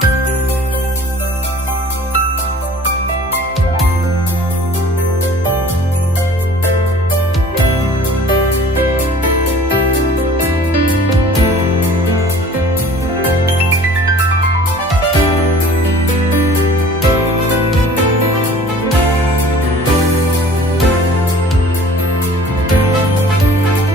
Bye.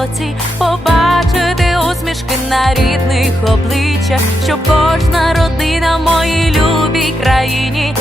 Році побачити усмішки на рідних обличчях, щоб кожна родина в моїй любій країні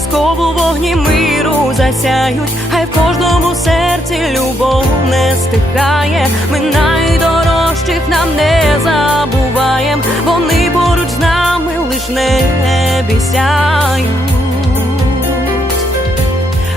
казкову вогні миру засяють, хай в кожному серці любов не стихає. Ми найдорожчих нам не забуваєм, вони поруч з нами лиш небі сяють.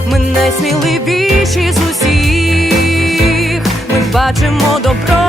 Ми найсміливіші з усіх. Ми бачимо добро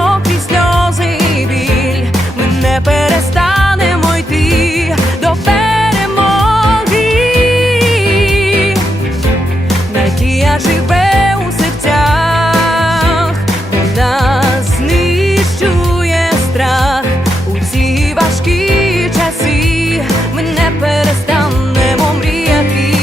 Живе у серцях, вона знищує страх у ці важкі часи. Ми не перестанемо мріяти.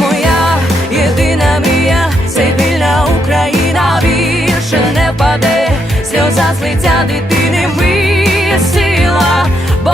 Моя єдина мрія це вільна Україна більше не впаде. Сльоза з лиця дитини ми сила, бо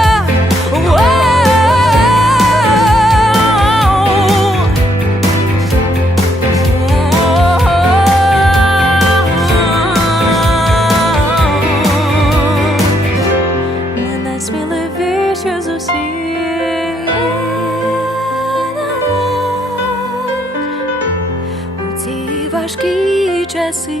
важкі часи,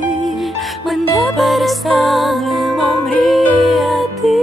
ми не перестанемо мріяти.